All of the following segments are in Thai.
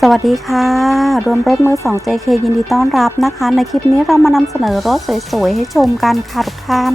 สวัสดีค่ะ รวมรถมือ 2 JK ยินดีต้อนรับนะคะ ในคลิปนี้เรามานำเสนอรถสวยๆ ให้ชมกันค่ะทุกท่าน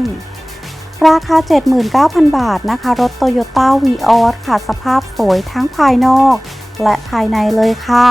ราคา 79,000 บาทนะคะ รถ Toyota v ีออค่ะ สภาพสวยทั้งภายนอก และภายในเลยค่ะ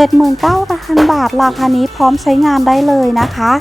79,000 บาท ราคานี้พร้อมใช้งานได้เลยนะคะ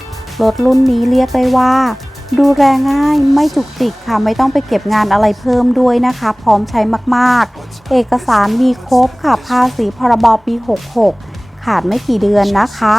รถรุ่นนี้เรียกได้ว่า ดูแลง่ายไม่จุกจิกค่ะ ไม่ต้องไปเก็บงานอะไรเพิ่มด้วยนะคะ พร้อมใช้มากๆ เอกสารมีครบค่ะ ภาษีพรบปี 66 ขาดไม่กี่เดือนนะคะ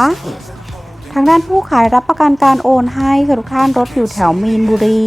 ทางด้านผู้ขายรับประกันการโอนให้ค่ะทุกท่านรถอยู่แถวมีนบุรี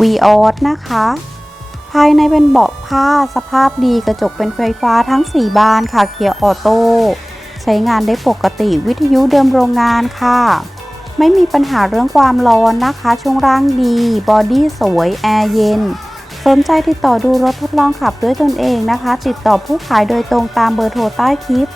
วีออสนะคะ ภายในเป็นเบาะผ้าสภาพดีกระจกเป็นไฟฟ้าทั้ง 4 บานค่ะเกียร์ออโต้ใช้งานได้ปกติวิทยุเดิมโรงงานค่ะ ไม่มีปัญหาเรื่องความร้อนนะคะ ช่วงล่างดี บอดี้สวย แอร์เย็น สนใจติดต่อดูรถทดลองขับด้วยตนเองนะคะ ติดต่อผู้ขายโดยตรงตามเบอร์โทรใต้คลิป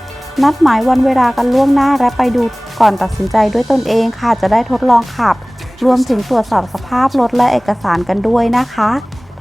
นัดหมายวันเวลากันล่วงหน้าและไปดูก่อนตัดสินใจด้วยตนเองค่ะ จะได้ทดลองขับ รวมถึงตรวจสอบสภาพรถและเอกสารกันด้วยนะคะ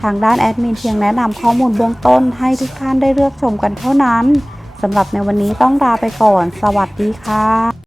ทางด้านแอดมินเพียงแนะนำข้อมูลเบื้องต้นให้ทุกท่านได้เลือกชมกันเท่านั้นสำหรับในวันนี้ต้องลาไปก่อน สวัสดีค่ะ